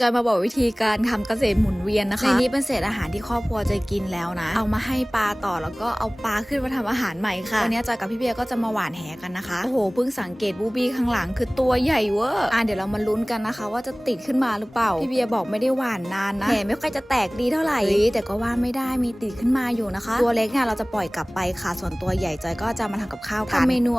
จอยมาบอกวิธีการทำเกษตรหมุนเวียนนะคะ ในนี้เป็นเศษอาหารที่ครอบครัวจอยกินแล้วนะ เอามาให้ปลาต่อแล้วก็เอาปลาขึ้นมาทำอาหารใหม่ค่ะ วันนี้จอยกับพี่เบียร์ก็จะมาหว่านแหกันนะคะ โอ้โห เพิ่งสังเกตบูบี้ข้างหลังคือตัวใหญ่เวอร์ อะเดี๋ยวเรามาลุ้นกันนะคะ ว่าจะติดขึ้นมาหรือเปล่า พี่เบียร์บอกไม่ได้หว่านนานนะแหไม่ค่อยจะแตกดีเท่าไหร่เฮ้ยแต่ก็ว่าไม่ได้มีติดขึ้นมาอยู่นะคะ ตัวเล็กเนี่ยเราจะปล่อยกลับไปค่ะ ส่วนตัวใหญ่จอยก็จะมาทำกับข้าวกันทำเมนู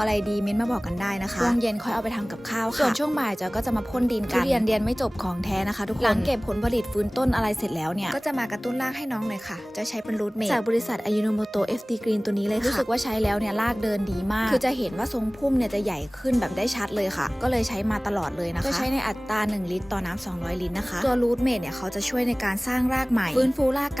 อะไรดีมิ้นท์มาบอกกันได้นะคะช่วงเย็นค่อยเอาไปทำกับข้าวค่ะ ส่วนช่วงบ่ายจอยก็จะมาพ่นดินกันทุเรียนเรียนไม่จบของแท้นะคะทุกคนหลังเก็บผลผลิตฟื้นต้นอะไรเสร็จแล้วเนี่ย ก็จะมากระตุ้นรากให้น้องหน่อยค่ะ จะใช้เป็นรูทเมดจากบริษัทอายุโนโมโต FD Green ตัวนี้เลยค่ะ รู้สึกว่าใช้แล้วเนี่ยรากเดินดีมาก คือจะเห็นว่าทรงพุ่มเนี่ยจะใหญ่ขึ้นแบบได้ชัดเลยค่ะ ก็เลยใช้มาตลอดเลยนะคะ ก็ใช้ในอัตรา 1 ลิตรต่อน้ำ200 ลิตรนะคะ ตัวรูทเมดเนี่ยเขาจะช่วยในการสร้างรากใหม่ ฟื้นฟูรากเ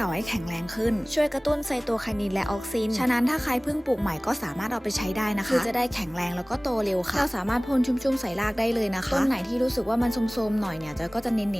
ก่าให้แข็งแรงขึ้น ช่วยกระตุ้นไซโตไคนินและออกซิน ฉะนั้นถ้าใครเพิ่งปลูกใหม่ก็สามารถเอาไปใช้ได้นะคะ คือจะได้แข็งแรงแล้วก็โตเร็วค่ะ เราสามารถพ่นชุ่มๆใส่รากได้เลยนะคะ ต้นไหนที่รู้สึกว่ามันโทรมๆหน่อยเนี่ยจอยก็จะเน้นๆ